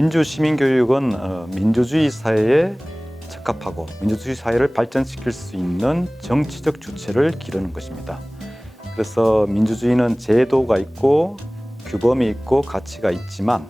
민주 시민 교육은 어, 민주주의 사회에 적합하고 민주주의 사회를 발전시킬 수 있는 정치적 주체를 기르는 것입니다. 그래서 민주주의는 제도가 있고 규범이 있고 가치가 있지만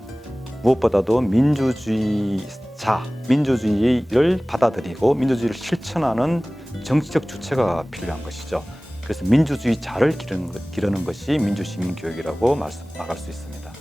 무엇보다도 민주주의자, 민주주의를 받아들이고 민주주의를 실천하는 정치적 주체가 필요한 것이죠. 그래서 민주주의자를 기르는, 것- 기르는 것이 민주시민교육이라고 말씀, 말할 수 있습니다.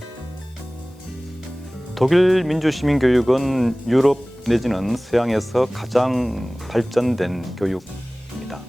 독일 민주시민교육은 유럽 내지는 서양에서 가장 발전된 교육입니다.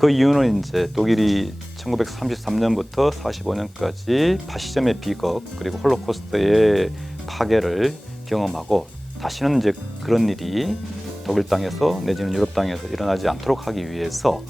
그 이유는 이제 독일이 1933년부터 45년까지 파시즘의 비극 그리고 홀로코스트의 파괴를 경험하고 다시는 이제 그런 일이 독일 땅에서 내지는 유럽 땅에서 일어나지 않도록 하기 위해서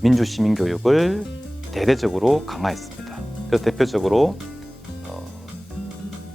민주 시민 교육을 대대적으로 강화했습니다. 그래서 대표적으로 어,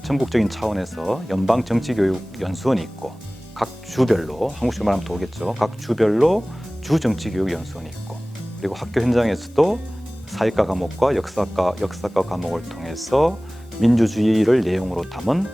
전국적인 차원에서 연방 정치 교육 연수원이 있고 각 주별로 한국식으로 말하면 도겠죠. 각 주별로 주 정치 교육 연수원이 있고 그리고 학교 현장에서도 사회과 과목과 역사과 역사과 과목을 통해서 민주주의를 내용으로 담은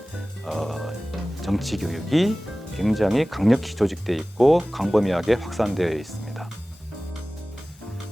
어, 정치 교육이 굉장히 강력히 조직되어 있고 광범위하게 확산되어 있습니다.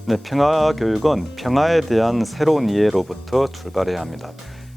네, 평화 교육은 평화에 대한 새로운 이해로부터 출발해야 합니다.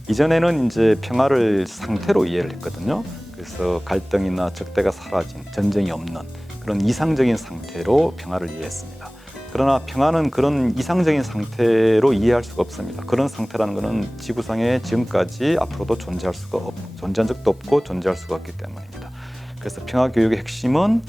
이전에는 이제 평화를 상태로 이해를 했거든요. 그래서 갈등이나 적대가 사라진 전쟁이 없는 그런 이상적인 상태로 평화를 이해했습니다. 그러나 평화는 그런 이상적인 상태로 이해할 수가 없습니다. 그런 상태라는 것은 지구상에 지금까지 앞으로도 존재할 수가 없, 존재한 적도 없고 존재할 수가 없기 때문입니다. 그래서 평화 교육의 핵심은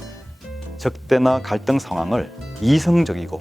적대나 갈등 상황을 이성적이고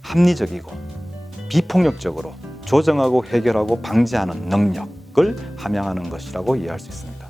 합리적이고 비폭력적으로 조정하고 해결하고 방지하는 능력을 함양하는 것이라고 이해할 수 있습니다.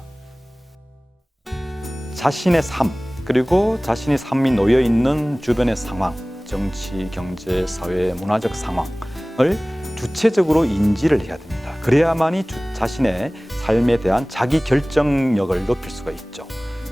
자신의 삶 그리고 자신의 삶이 놓여 있는 주변의 상황, 정치, 경제, 사회, 문화적 상황을 주체적으로 인지를 해야 됩니다. 그래야만이 주- 자신의 삶에 대한 자기 결정력을 높일 수가 있죠.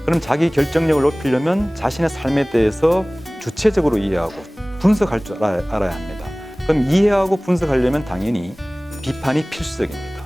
그럼 자기 결정력을 높이려면 자신의 삶에 대해서 주체적으로 이해하고 분석할 줄 알아야 합니다. 그럼 이해하고 분석하려면 당연히 비판이 필수적입니다.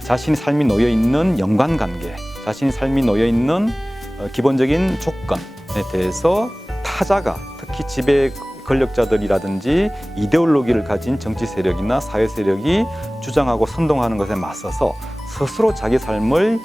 자신의 삶이 놓여 있는 연관 관계, 자신의 삶이 놓여 있는 어, 기본적인 조건에 대해서 타자가 특히 지배 권력자들이라든지 이데올로기를 가진 정치 세력이나 사회 세력이 주장하고 선동하는 것에 맞서서 스스로 자기 삶을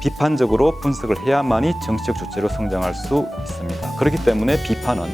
비판적으로 분석을 해야만이 정치적 주체로 성장할 수 있습니다. 그렇기 때문에 비판은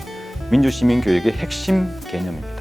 민주시민 교육의 핵심 개념입니다.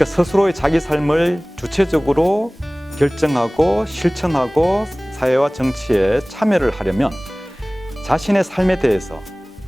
그러니까 스스로의 자기 삶을 주체적으로 결정하고 실천하고 사회와 정치에 참여를 하려면 자신의 삶에 대해서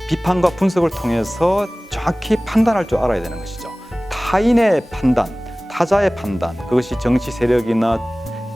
비판과 분석을 통해서 정확히 판단할 줄 알아야 되는 것이죠. 타인의 판단, 타자의 판단, 그것이 정치 세력이나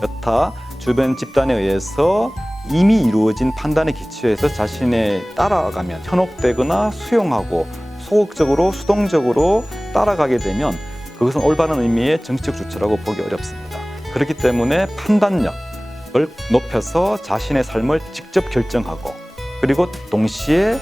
여타 주변 집단에 의해서 이미 이루어진 판단에 기초해서 자신의 따라가면 현혹되거나 수용하고 소극적으로 수동적으로 따라가게 되면 그것은 올바른 의미의 정치적 주체라고 보기 어렵습니다. 그렇기 때문에 판단력을 높여서 자신의 삶을 직접 결정하고 그리고 동시에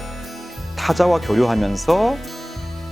타자와 교류하면서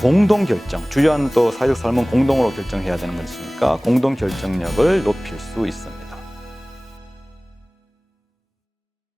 공동 결정, 주요한 또 사회적 삶은 공동으로 결정해야 되는 것이니까 공동 결정력을 높일 수 있습니다.